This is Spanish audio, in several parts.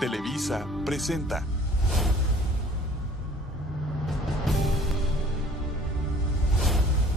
Televisa presenta.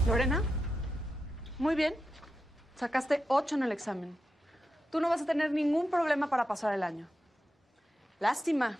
Lorena, muy bien. Sacaste 8 en el examen. Tú no vas a tener ningún problema para pasar el año. Lástima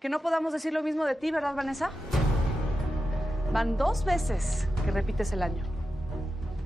que no podamos decir lo mismo de ti, ¿verdad, Vanessa? Van dos veces que repites el año.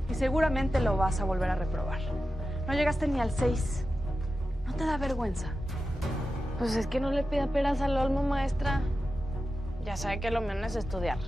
Y seguramente lo vas a volver a reprobar. No llegaste ni al 6. ¿No te da vergüenza? Pues es que no le pida peras al olmo, maestra. Ya sabe que lo no es estudiar.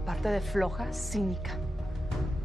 Aparte de floja, cínica.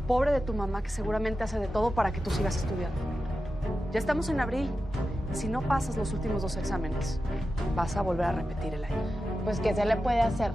Pobre de tu mamá que seguramente hace de todo para que tú sigas estudiando. Ya estamos en abril. Si no pasas los últimos dos exámenes, vas a volver a repetir el año. Pues ¿qué se le puede hacer?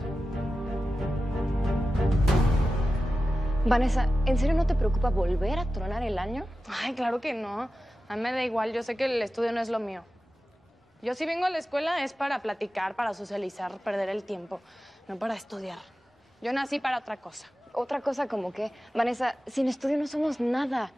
Vanessa, ¿en serio no te preocupa volver a tronar el año? Ay, claro que no. A mí me da igual, yo sé que el estudio no es lo mío. Yo si vengo a la escuela es para platicar, para socializar, perder el tiempo, no para estudiar. Yo nací para otra cosa. Otra cosa como que, Vanessa, sin estudio no somos nada.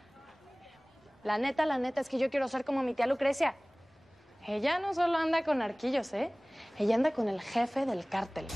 La neta, la neta es que yo quiero ser como mi tía Lucrecia. Ella no solo anda con arquillos, ¿eh? Ella anda con el jefe del cártel.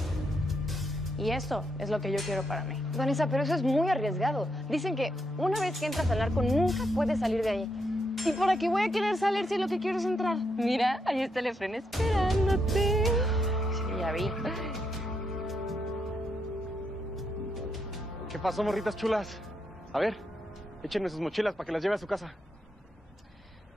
Y eso es lo que yo quiero para mí. Vanessa, pero eso es muy arriesgado. Dicen que una vez que entras al narco nunca puedes salir de ahí. ¿Y por aquí voy a querer salir si lo que quiero es entrar? Mira, ahí está el Efren esperándote. Sí, ya vi. ¿Qué pasó, morritas chulas? A ver, échenme sus mochilas para que las lleve a su casa.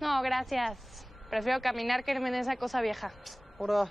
No, gracias. Prefiero caminar que irme en esa cosa vieja. Ahora,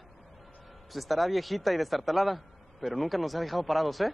pues estará viejita y destartalada, pero nunca nos ha dejado parados, ¿eh?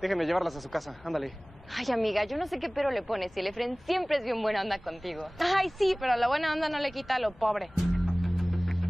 Déjenme llevarlas a su casa, ándale. Ay, amiga, yo no sé qué pero le pones y el Efren siempre es bien buena onda contigo. Ay, sí, pero la buena onda no le quita a lo pobre.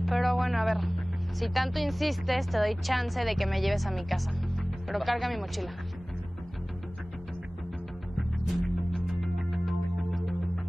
Pero bueno, a ver, si tanto insistes, te doy chance de que me lleves a mi casa. Pero carga mi mochila.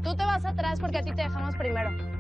Tú te vas atrás porque a ti te dejamos primero.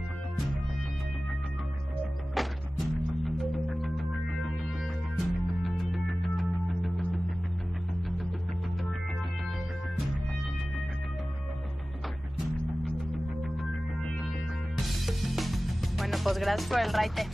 Gracias por el raite.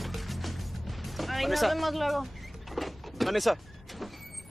Ay, nos vemos luego. Vanessa,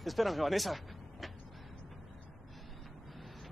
espérame, Vanessa.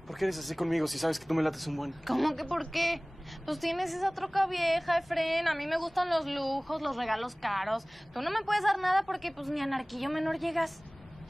¿Por qué eres así conmigo si sabes que tú me lates un buen? ¿Cómo que por qué? Pues tienes esa troca vieja, Efren. A mí me gustan los lujos, los regalos caros. Tú no me puedes dar nada porque pues ni a narquillo menor llegas.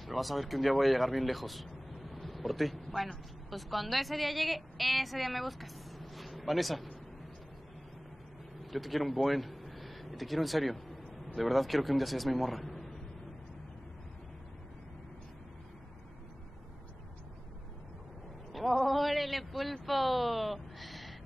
Pero vas a ver que un día voy a llegar bien lejos. Por ti. Bueno, pues cuando ese día llegue, ese día me buscas. Vanessa, yo te quiero un buen. Y te quiero en serio. De verdad quiero que un día seas mi morra. ¡Órale, pulpo!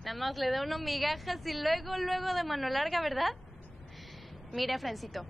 Nada más le da uno migajas y luego, luego de mano larga, ¿verdad? Mira, Frencito,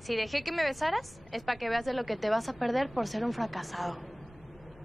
si dejé que me besaras, es para que veas de lo que te vas a perder por ser un fracasado.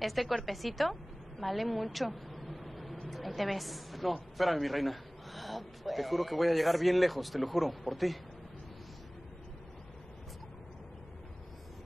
Este cuerpecito vale mucho. Ahí te ves. No, espérame, mi reina. Te juro que voy a llegar bien lejos, te lo juro, por ti.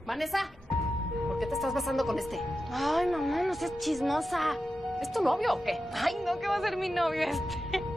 Vanessa, ¿por qué te estás besando con este? Ay, mamá, no seas chismosa. ¿Es tu novio o qué? Ay, no, que va a ser mi novio este.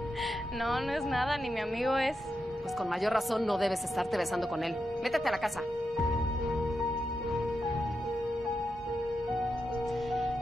No, no es nada, ni mi amigo es. Pues con mayor razón no debes estarte besando con él. Métete a la casa.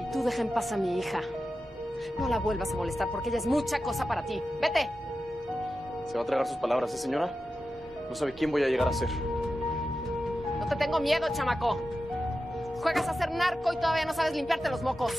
Y tú deja en paz a mi hija. No la vuelvas a molestar porque ella es mucha cosa para ti. Vete. Se va a tragar sus palabras, ¿eh, señora? No sabe quién voy a llegar a ser. No te tengo miedo, chamaco. Juegas a ser narco y todavía no sabes limpiarte los mocos.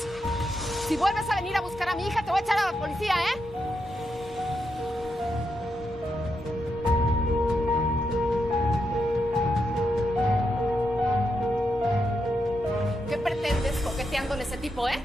Si vuelves a venir a buscar a mi hija, te voy a echar a la policía, ¿eh? ¿Qué pretendes coqueteándole ese tipo, eh?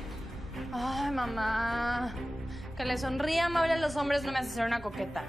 Mamá. Que le sonría amable a los hombres no me hace ser una coqueta.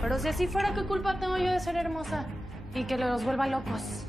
Pero si así fuera, ¿qué culpa tengo yo de ser hermosa? Y que los vuelva locos.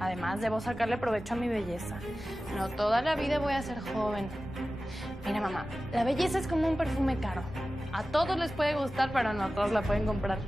Además, debo sacarle provecho a mi belleza. No toda la vida voy a ser joven. Mira, mamá, la belleza es como un perfume caro. A todos les puede gustar, pero no todos la pueden comprar.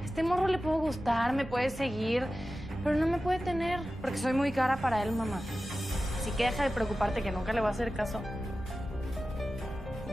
A este morro le puedo gustar, me puede seguir, pero no me puede tener, porque soy muy cara para él, mamá. Así que deja de preocuparte que nunca le voy a hacer caso.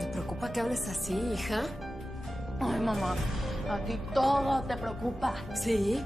Me preocupa que hables así, hija. Ay, mamá, A ti todo te preocupa. Sí,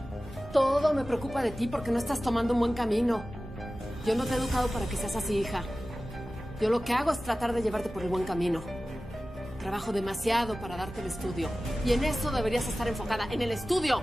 todo me preocupa de ti porque no estás tomando un buen camino. Yo no te he educado para que seas así, hija. Yo lo que hago es tratar de llevarte por el buen camino. Trabajo demasiado para darte el estudio. Y en eso deberías estar enfocada, en el estudio.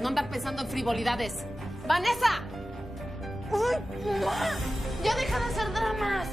No andar pensando en frivolidades. ¡Vanessa! Ya deja de hacer dramas.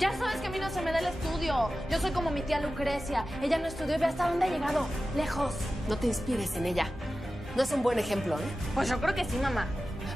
Ya sabes que a mí no se me da el estudio. Yo soy como mi tía Lucrecia. Ella no estudió y ve hasta dónde ha llegado. Lejos. No te inspires en ella. No es un buen ejemplo, ¿eh? Pues yo creo que sí, mamá.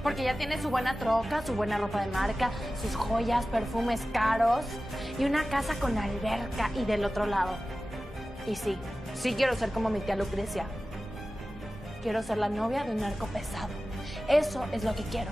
Porque ella tiene su buena troca, su buena ropa de marca, sus joyas, perfumes caros y una casa con alberca y del otro lado. Y sí, sí quiero ser como mi tía Lucrecia. Quiero ser la novia de un narco pesado. Eso es lo que quiero.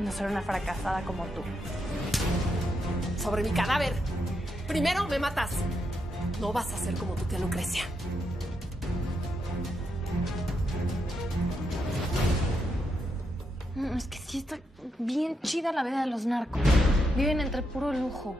No ser una fracasada como tú. Sobre mi cadáver. Primero me matas. No vas a ser como tu tía Lucrecia. Es que sí está bien chida la vida de los narcos. Viven entre puro lujo.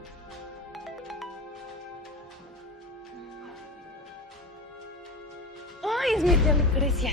¡Ay, es mi tía Lucrecia!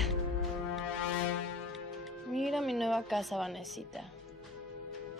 Mira mi nueva casa, Vanesita.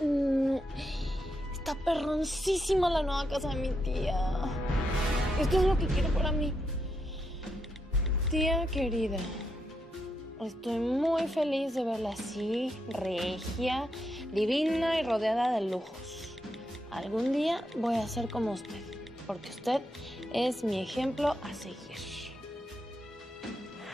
Mm, está perroncísima la nueva casa de mi tía. Esto es lo que quiero para mí. Tía querida, estoy muy feliz de verla así, regia, divina y rodeada de lujos. Algún día voy a ser como usted, porque usted es mi ejemplo a seguir.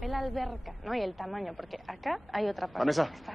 Ve la alberca, ¿no? Y el tamaño, porque acá hay otra parte. Vanessa. Está-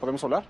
¿Podemos hablar?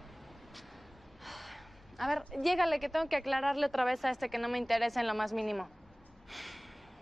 A ver, llégale que tengo que aclararle otra vez a este que no me interesa en lo más mínimo.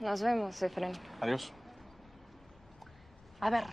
Nos vemos, Efren. Adiós. A ver,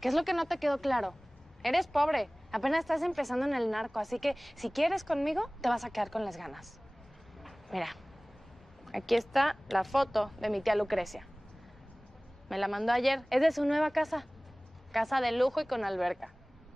¿qué es lo que no te quedó claro? Eres pobre, apenas estás empezando en el narco, así que si quieres conmigo, te vas a quedar con las ganas. Mira, aquí está la foto de mi tía Lucrecia. Me la mandó ayer, es de su nueva casa. Casa de lujo y con alberca.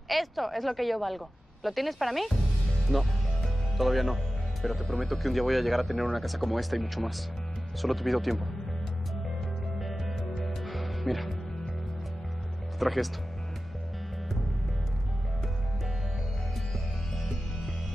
Esto es lo que yo valgo. ¿Lo tienes para mí? No, todavía no. Pero te prometo que un día voy a llegar a tener una casa como esta y mucho más. Solo te pido tiempo. Mira, te traje esto.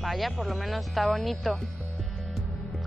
Vaya, por lo menos está bonito.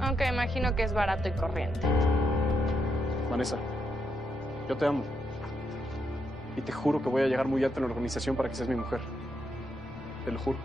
Aunque imagino que es barato y corriente. Vanessa, yo te amo. Y te juro que voy a llegar muy alto en la organización para que seas mi mujer. Te lo juro.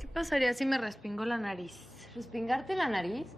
¿Qué pasaría si me respingo la nariz? ¿Respingarte la nariz?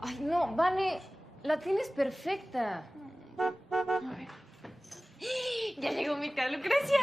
Ay, no, Vane, la tienes perfecta. Ya llegó mi tía Lucrecia.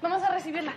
Vamos a recibirla.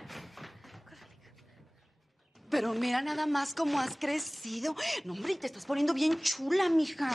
Pero mira nada más cómo has crecido. No, hombre, te estás poniendo bien chula, mija.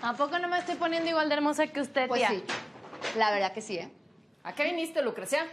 ¿A poco no me estoy poniendo igual de hermosa que usted, Pues tía? sí, la verdad que sí, ¿eh? ¿A qué viniste, Lucrecia?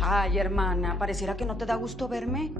Ay, hermana, pareciera que no te da gusto verme.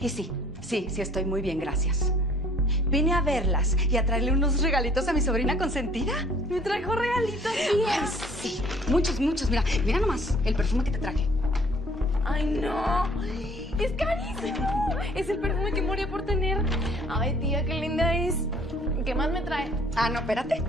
Y sí, sí, sí estoy muy bien, gracias. Vine a verlas y a traerle unos regalitos a mi sobrina consentida. Me trajo regalitos, Ay, sí, muchos, muchos. Mira, mira nomás el perfume que te traje. Ay, no. Es carísimo. Es el perfume que moría por tener. Ay, tía, qué linda es. ¿Qué más me trae? Ah, no, espérate.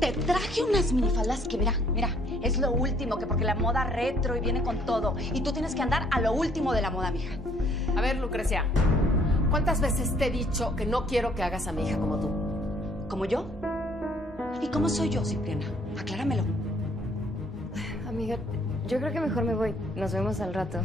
Te traje unas minifaldas que, mira, mira, es lo último, que porque la moda retro y viene con todo. Y tú tienes que andar a lo último de la moda, mija. A ver, Lucrecia. ¿Cuántas veces te he dicho que no quiero que hagas a mi hija como tú? ¿Como yo? ¿Y cómo soy yo, Cipriana? Acláramelo. Amiga, yo creo que mejor me voy. Nos vemos al rato.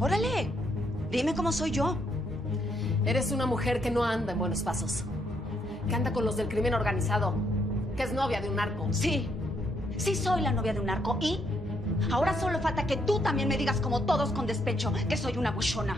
Órale, dime cómo soy yo. Eres una mujer que no anda en buenos pasos. Que anda con los del crimen organizado. Que es novia de un narco. Sí, sí soy la novia de un narco. ¿Y? Ahora solo falta que tú también me digas como todos con despecho que soy una buchona.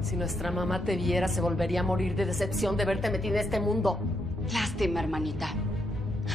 Si nuestra mamá te viera, se volvería a morir de decepción de verte metida en este mundo. Lástima, hermanita.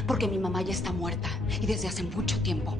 Porque mi mamá ya está muerta y desde hace mucho tiempo.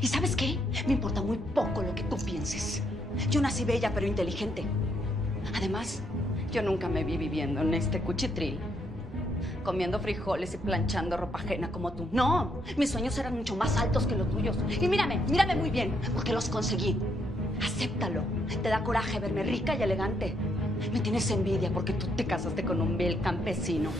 ¿Y sabes qué? Me importa muy poco lo que tú pienses. Yo nací bella pero inteligente. Además, yo nunca me vi viviendo en este cuchitril. comiendo frijoles y planchando ropa ajena como tú. No, mis sueños eran mucho más altos que los tuyos. Y mírame, mírame muy bien, porque los conseguí. Acéptalo. Te da coraje verme rica y elegante. Me tienes envidia porque tú te casaste con un vil campesino.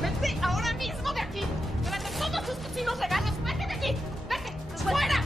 ¡Vete ahora mismo de aquí! ¡Durante todos tus cocinos regalos! ¡Vete de aquí! ¡Vete! Fuera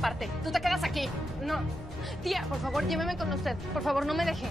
parte. Tú te quedas aquí. No. Tía, por favor, lléveme con usted. Por favor, no me deje.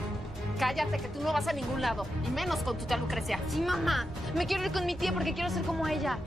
Cállate, que tú no vas a ningún lado. Y menos con tu tía Lucrecia. Sí, mamá. Me quiero ir con mi tía porque quiero ser como ella.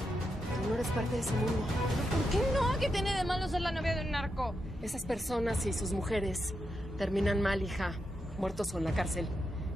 Tú no eres parte de ese mundo. ¿Por qué no? ¿Qué tiene de malo ser la novia de un narco? Esas personas y sus mujeres terminan mal, hija. Muertos o en la cárcel.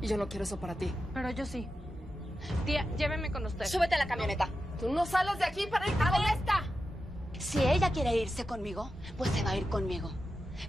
Y yo no quiero eso para ti. Pero yo sí. Tía, lléveme con usted. Súbete a la camioneta. Tú no sales de aquí para irte con esta. Si ella quiere irse conmigo, pues se va a ir conmigo.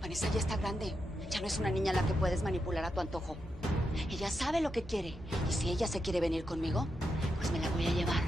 Vanessa ya está grande. Ya no es una niña a la que puedes manipular a tu antojo. Ella sabe lo que quiere. Y si ella se quiere venir conmigo, pues me la voy a llevar.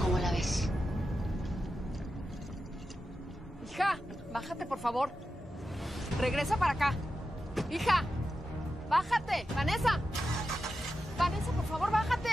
¿Cómo la ves? Hija, bájate, por favor. Regresa para acá. Hija, bájate. Vanessa. Vanessa, por favor, bájate.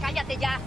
Cállate ya.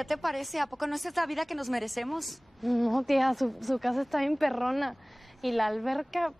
¿Qué te parece? ¿A poco no es esta vida que nos merecemos? No, tía, su, su casa está bien perrona. Y la alberca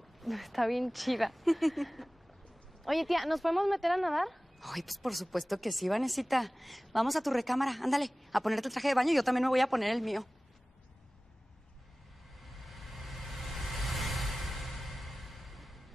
está bien chida. Oye, tía, ¿nos podemos meter a nadar? Ay, pues por supuesto que sí, Vanesita. Vamos a tu recámara, ándale, a ponerte el traje de baño y yo también me voy a poner el mío.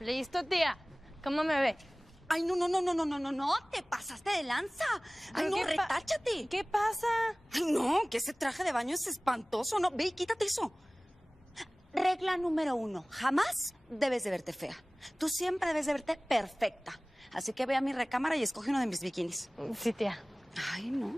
Listo, tía. ¿Cómo me ve? Ay, no, no, no, no, no, no, no, no, te pasaste de lanza. Ay, ¿Pero no, retáchate. ¿Qué pasa? Ay, no, que ese traje de baño es espantoso. No, ve y quítate eso. Regla número uno, jamás debes de verte fea. Tú siempre debes de verte perfecta. Así que ve a mi recámara y escoge uno de mis bikinis. Sí, tía. Ay, no,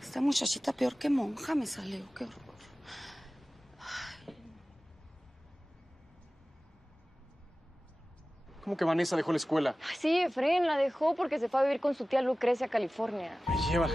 esta muchachita peor que monja me salió, qué horror. ¿Cómo que Vanessa dejó la escuela? Ay, sí, Efren la dejó porque se fue a vivir con su tía Lucrecia a California. Me lleva.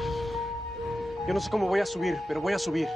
Yo no sé cómo voy a subir, pero voy a subir.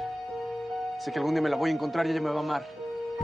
Sé que algún día me la voy a encontrar y ella me va a amar.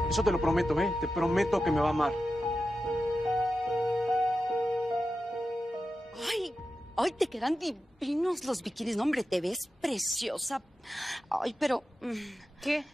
Eso te lo prometo, ¿eh? Te prometo que me va a amar. Ay, ay, te quedan divinos los bikinis. No, hombre, te ves preciosa. Ay, pero... mm, ¿Qué?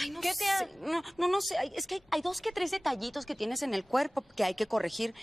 Ay, no ¿Qué sé. te No, no, no sé. Es que hay, hay dos que tres detallitos que tienes en el cuerpo que hay que corregir.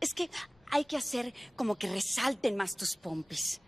Es que hay que hacer como que resalten más tus pompis.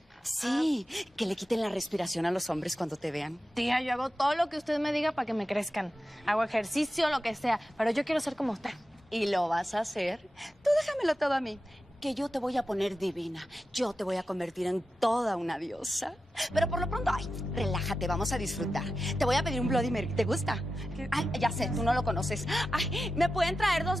Sí, que le quiten la respiración a los hombres cuando te vean. Tía, yo hago todo lo que usted me diga para que me crezcan. Hago ejercicio, lo que sea. Pero yo quiero ser como usted. Y lo vas a hacer. Tú déjamelo todo a mí. Que yo te voy a poner divina. Yo te voy a convertir en toda una diosa. Pero por lo pronto, ay, relájate, vamos a disfrutar. Te voy a pedir un Bloody Mary. ¿Te gusta? Ay, ya sé, tú no lo conoces. Ay, ¿me pueden traer dos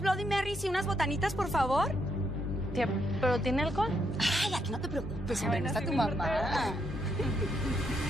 Bloody Marys y unas botanitas, por favor? Tía, ¿pero tiene alcohol? Ay, aquí no te preocupes, hombre, no está tu mamá.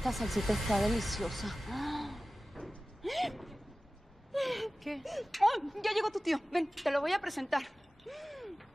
Esta salsita está deliciosa. ¿Qué? Ay, ya llegó tu tío. Ven, te lo voy a presentar.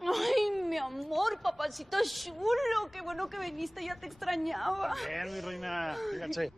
Ay, mi amor, papacito chulo. Qué bueno que viniste, ya te extrañaba. Bien, mi reina, fíjate.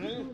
¿Eh?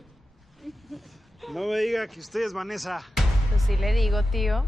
No me diga que usted es Vanessa. Pues sí le digo, tío.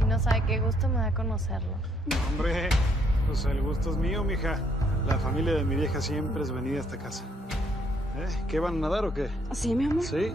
Y no sabe qué gusto me da conocerlo. Hombre, pues el gusto es mío, mija. La familia de mi vieja siempre es venida a esta casa. ¿Eh? ¿Qué van a nadar o qué? Sí, mi amor. ¿Sí?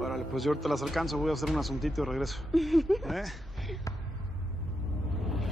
Órale, pues yo ahorita las alcanzo. Voy a hacer un asuntito y regreso. ¿Eh?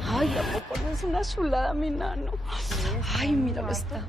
Ay, ¿a poco no es una chulada mi nano? Ay, míralo, está.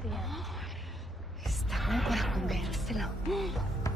Está como para comérselo.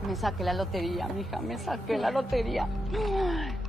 Me saqué la lotería, mija, me saqué la lotería. ¿Qué?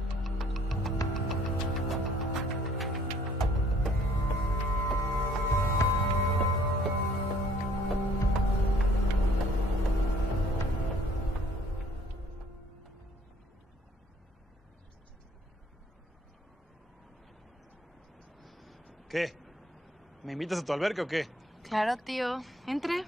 ¿Me invitas a tu alberca o qué? Claro, tío. Entre.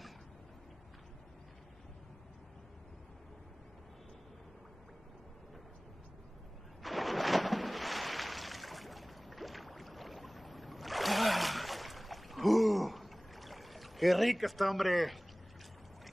¡Qué rica está, hombre!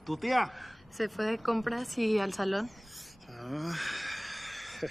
¿Tu tía? Se fue de compras y al salón. Ah.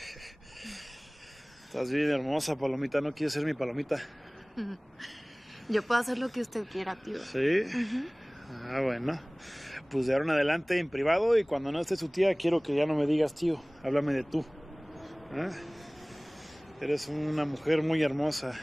Estás bien hermosa, Palomita. ¿No quieres ser mi palomita? Yo puedo hacer lo que usted quiera, tío. ¿Sí? Ah, bueno. Pues de ahora en adelante en privado y cuando no esté su tía quiero que ya no me digas tío. Háblame de tú. ¿Ah? Eres una mujer muy hermosa.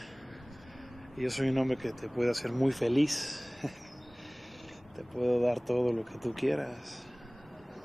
Y yo soy un hombre que te puede hacer muy feliz. te puedo dar todo lo que tú quieras.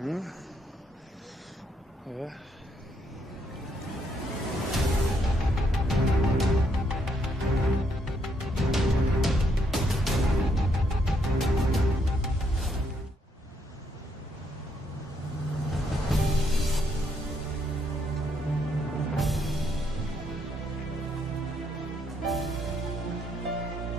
¿Ah? ¿Ah? Buenos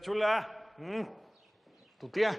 chula. Mm. ¿Tu tía?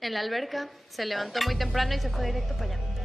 En la alberca. Se levantó muy temprano y se fue directo para allá.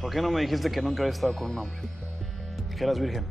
¿Por qué no me dijiste que nunca habías estado con un hombre? Que eras virgen.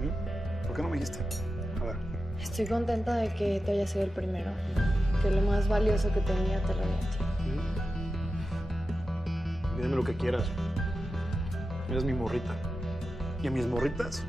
¿Mm? ¿Por qué no me dijiste? A ver. Estoy contenta de que tú hayas sido el primero. Que lo más valioso que tenía te lo di a ti. Dime lo que quieras. Eres mi morrita. Y a mis morritas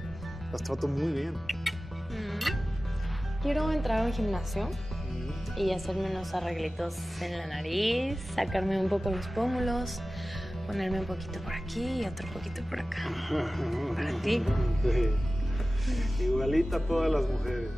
las trato muy bien. Quiero entrar a un gimnasio y hacerme unos arreglitos en la nariz, sacarme un poco los pómulos, ponerme un poquito por aquí y otro poquito por acá. Para ti. Sí. Igualita a todas las mujeres.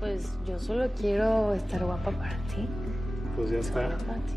Pues yo solo quiero estar guapa para ti. Pues ya está. Solo para ti.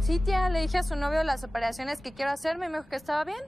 Sí, tía, le dije a su novio las operaciones que quiero hacerme y me dijo que estaba bien,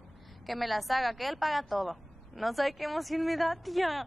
que me las haga, que él paga todo. No sé qué emoción me da, tía.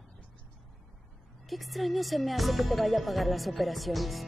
Qué extraño se me hace que te vaya a pagar las operaciones.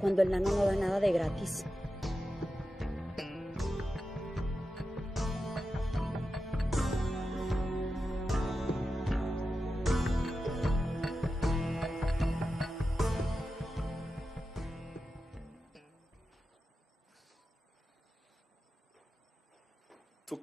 Cuando el nano no da nada de gratis.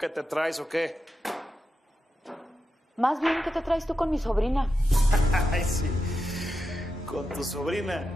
Qué te traes o qué? Más bien, ¿qué te traes tú con mi sobrina? Ay, sí. Con tu sobrina.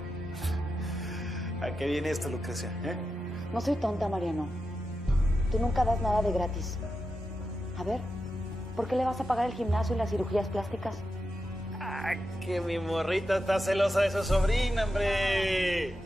¿A qué viene esto, Lucrecia? ¿Eh? No soy tonta, Mariano. Tú nunca das nada de gratis. A ver, ¿por qué le vas a pagar el gimnasio y las cirugías plásticas? Ay, que mi morrita está celosa de su sobrina, hombre.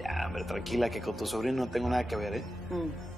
Ya, hombre, tranquila, que con tu sobrino no tengo nada que ver, ¿eh? Mm.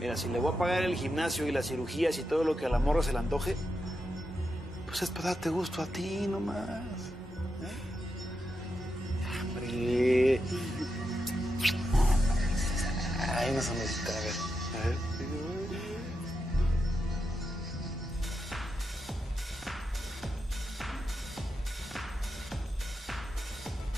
Mira, si le voy a pagar el gimnasio y las cirugías y todo lo que a la morra se le antoje, pues es para darte gusto a ti nomás. ¿eh? Hombre. Ay, una sonrisita, a ver. A ver.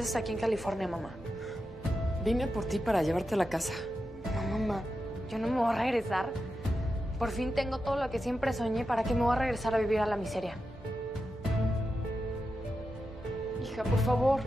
Haces aquí en California, mamá? Vine por ti para llevarte a la casa. No, mamá, yo no me voy a regresar. Por fin tengo todo lo que siempre soñé. ¿Para qué me voy a regresar a vivir a la miseria? Hija, por favor,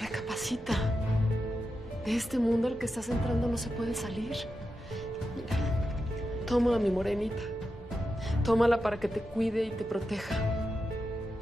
recapacita. De este mundo al que estás entrando no se puede salir. Mira, toma a mi morenita. Tómala para que te cuide y te proteja.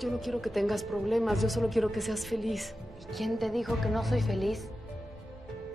Yo no quiero que tengas problemas, yo solo quiero que seas feliz. ¿Y quién te dijo que no soy feliz?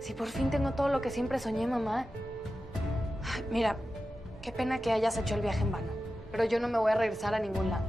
Si por fin tengo todo lo que siempre soñé, mamá. Ay, mira, qué pena que hayas hecho el viaje en vano. Pero yo no me voy a regresar a ningún lado.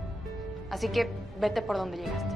Así que vete por donde llegaste.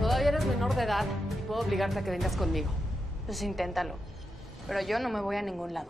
Todavía eres menor de edad y puedo obligarte a que vengas conmigo. Pues inténtalo. Pero yo no me voy a ningún lado.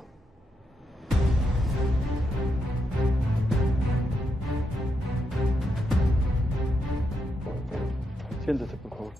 Por favor.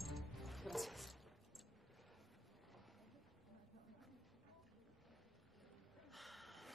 Gracias.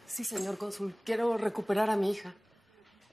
Sí, señor cónsul. Quiero recuperar a mi hija.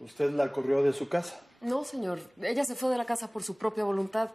¿Usted la corrió de su casa? No, señor. Ella se fue de la casa por su propia voluntad.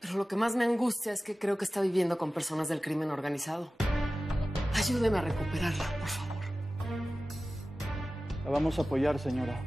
Pero lo que más me angustia es que creo que está viviendo con personas del crimen organizado. Ayúdeme a recuperarla, por favor. La vamos a apoyar, señora,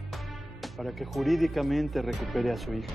para que jurídicamente recupere a su hija.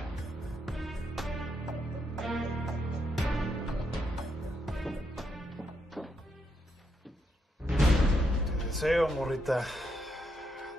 Deseo, morrita.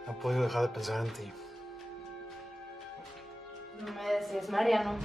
No he podido dejar de pensar en ti. No me decías, Mariano.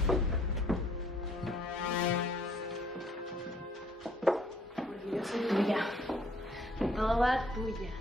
Porque yo soy tuya. Toda tuya.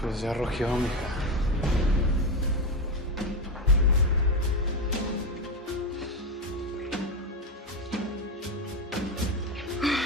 Pues ya rugió, mija.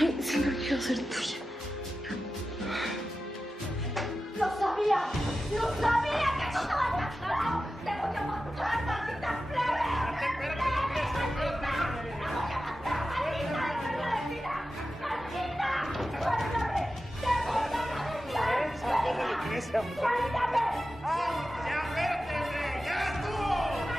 Ay, siempre quiero ser tuya.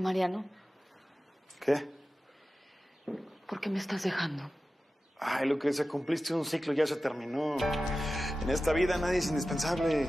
¿Por qué, Mariano? ¿Qué? ¿Por qué me estás dejando? Ay, lo que se cumpliste un ciclo ya se terminó. En esta vida nadie es indispensable.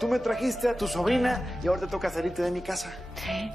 Tú me trajiste a tu sobrina y ahora te toca salirte de mi casa. Sí.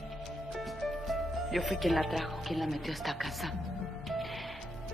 Yo fui quien la trajo, quien la metió a esta casa.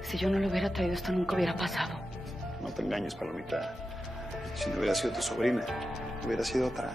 Si yo no lo hubiera traído, esto nunca hubiera pasado. No te engañes, Palomita. Si no hubiera sido tu sobrina, hubiera sido otra.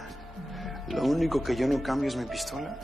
Lo único que yo no cambio es mi pistola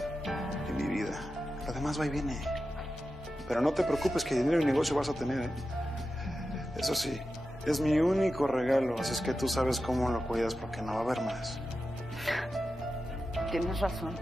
mi vida. Lo demás va y viene. Pero no te preocupes que dinero y negocio vas a tener, ¿eh? Eso sí, es mi único regalo, así es que tú sabes cómo lo cuidas porque no va a haber más. Tienes razón.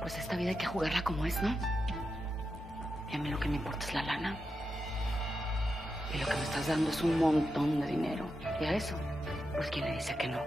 Pues esta vida hay que jugarla como es, ¿no? Y a mí lo que me importa es la lana. Y lo que me estás dando es un montón de dinero. Y a eso, pues ¿quién le dice que no?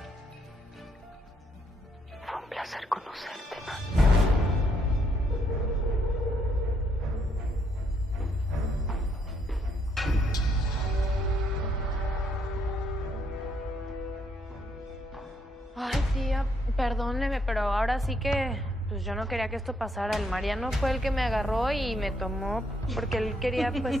Perdóneme, pero ahora sí que pues yo no quería que esto pasara. El Mariano fue el que me agarró y me tomó porque él quería, pues.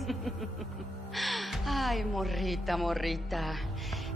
Ay, morrita, morrita.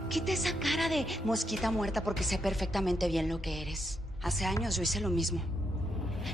Quita esa cara de mosquita muerta porque sé perfectamente bien lo que eres. Hace años yo hice lo mismo.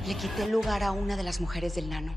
Le quité el lugar a una de las mujeres del nano.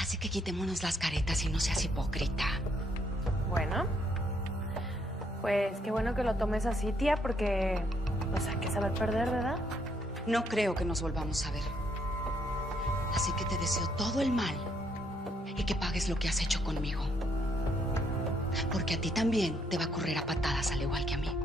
Así que quitémonos las caretas y no seas hipócrita. Bueno. Pues qué bueno que lo tomes así, tía, porque pues hay que saber perder, ¿verdad? No creo que nos volvamos a ver. Así que te deseo todo el mal y que pagues lo que has hecho conmigo. Porque a ti también te va a correr a patadas al igual que a mí.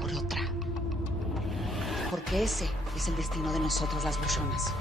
Por otra. Porque ese es el destino de nosotras las buchonas.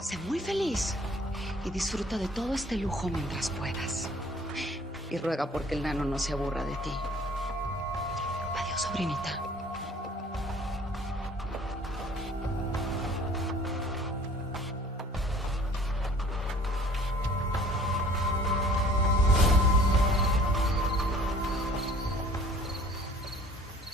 Sé muy feliz y disfruta de todo este lujo mientras puedas. Y ruega porque el nano no se aburra de ti. Adiós, sobrinita.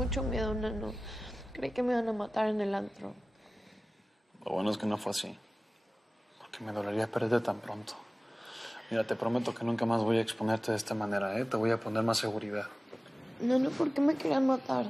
Mucho miedo, nano. Creí que me iban a matar en el antro. Lo bueno es que no fue así. Porque me dolería perderte tan pronto. Mira, te prometo que nunca más voy a exponerte de esta manera, ¿eh? Te voy a poner más seguridad. Nano, ¿por qué me querían matar?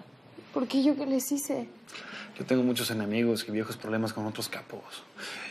¿Por qué yo qué les hice? Yo tengo muchos enemigos y viejos problemas con otros capos.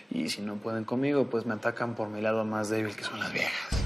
Y si no pueden conmigo, pues me atacan por mi lado más débil, que son las viejas.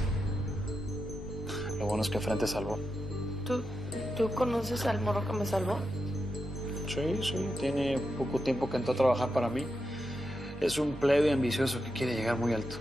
Lo bueno es que Frente salvó. ¿Tú, ¿Tú conoces al morro que me salvó? Sí, sí, tiene poco tiempo que entró a trabajar para mí. Es un plebe ambicioso que quiere llegar muy alto.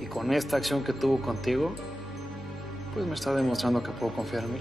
Y con esta acción que tuvo contigo, pues me está demostrando que puedo confiar en él.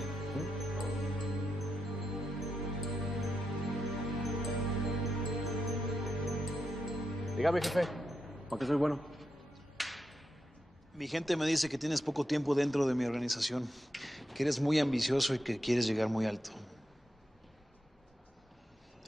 Dígame, jefe. ¿Para qué soy bueno? Mi gente me dice que tienes poco tiempo dentro de mi organización, que eres muy ambicioso y que quieres llegar muy alto.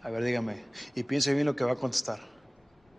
A ver, dígame, y piense bien lo que va a contestar.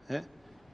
¿Eh?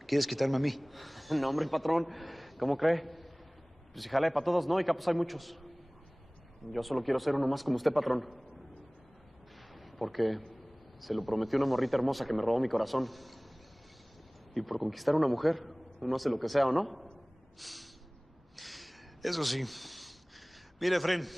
¿Quieres quitarme a mí? No, hombre, patrón. ¿Cómo cree? Pues si jala para todos, no, y capos hay muchos. Yo solo quiero ser uno más como usted, patrón. Porque se lo prometió una morrita hermosa que me robó mi corazón. Y por conquistar una mujer, uno hace lo que sea, ¿o no? Eso sí. Mire, Fren,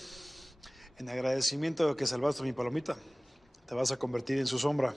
en agradecimiento de que salvaste a mi palomita, te vas a convertir en su sombra.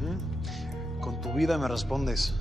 ¿Mm? Con tu vida me respondes.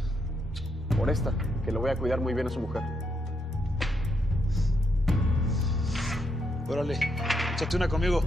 Por esta, que le voy a cuidar muy bien a su mujer. Órale, échate una conmigo.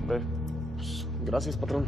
Hombre, pues, gracias, patrón.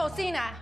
Cocina.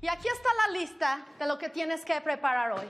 Y aquí está la lista de lo que tienes que preparar hoy.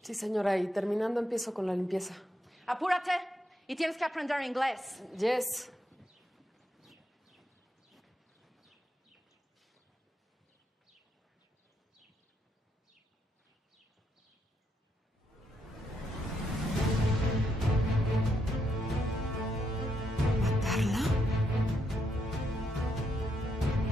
Sí, señora, y terminando empiezo con la limpieza. Apúrate y tienes que aprender inglés. Yes.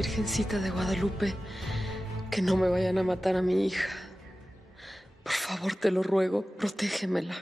Virgencita de Guadalupe, que no me vayan a matar a mi hija. Por favor, te lo ruego, protégemela.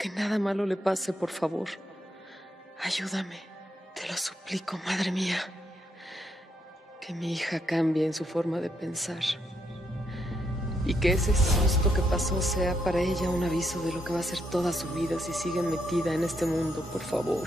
Que nada malo le pase, por favor. Ayúdame, te lo suplico, madre mía. Que mi hija cambie en su forma de pensar. Y que ese susto que pasó sea para ella un aviso de lo que va a ser toda su vida si sigue metida en este mundo, por favor.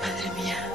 Madre mía,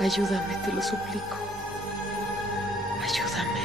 ayúdame, te lo suplico. Ayúdame.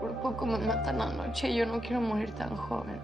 Por poco me matan anoche yo no quiero morir tan joven.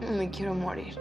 No me quiero morir.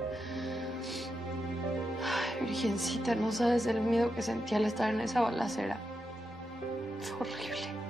Virgencita, no sabes el miedo que sentí al estar en esa balacera. Horrible.